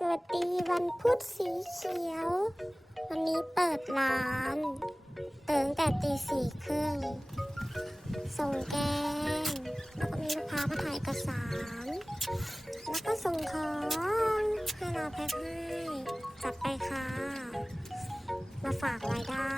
สวัสดีวันพุธสีเขียว วันนี้เปิดร้านตื่นตั้งแต่ตีสี่ครึ่งส่งแกง แล้วก็มีลูกค้ามาถ่ายเอกสาร แล้วก็ส่งของให้เราแพ็คให้จัดไปค่ะ มาฝากไว้ได้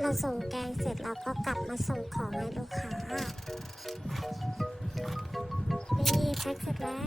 เราส่งแกงเสร็จเราก็กลับมาส่งของให้ลูกค้า แพ็คเสร็จแล้ว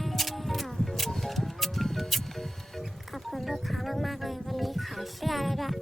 ขอบคุณลูกค้ามาก ๆ เลยวันนี้ขายเสื้อเลยด้วย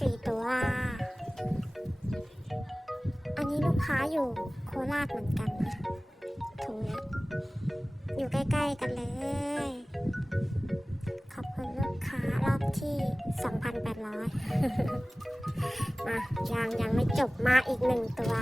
สี่ตัว อันนี้ลูกค้าอยู่โคราชเหมือนกันนะถุงนี้อยู่ใกล้ ๆ กันเลย ขอบคุณลูกค้ารอบที่ 2,800 มา ยังยังไม่จบมาอีกหนึ่งตัว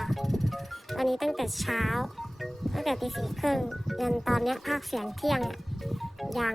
วันนี้ตั้งแต่เช้า ตั้งแต่ตีสี่ครึ่งยันตอนเนี้ยภาคเสียงเที่ยงเนี่ยยัง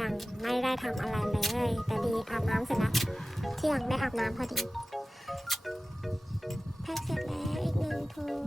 ยังไม่ได้ทำอะไรเลย แต่ดีอาบน้ำเสร็จแล้วเที่ยงได้อาบน้ำพอดีแพ็คเสร็จแล้วอีกหนึ่งถุง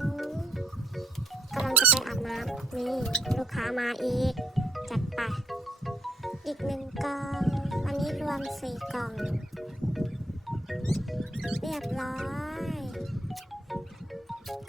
กำลังจะไปอาบน้ำนี่ลูกค้ามาอีก จัดไป อีกหนึ่งกล่องวันนี้รวมสี่กล่อง เรียบร้อย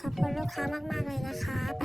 ขอบคุณลูกค้ามาก ๆ เลยนะคะไป